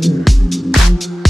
Mm-hmm.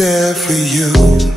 This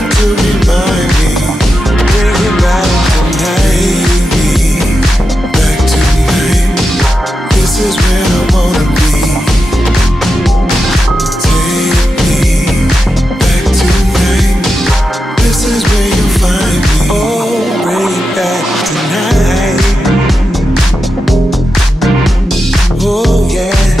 is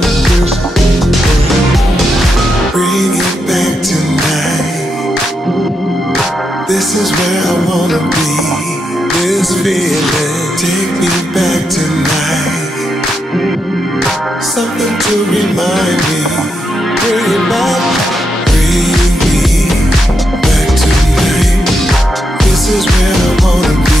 I wanna be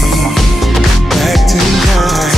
back tonight.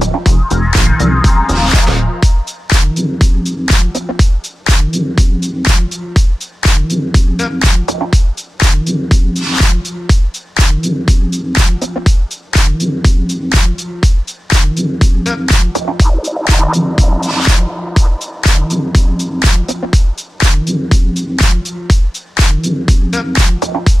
up.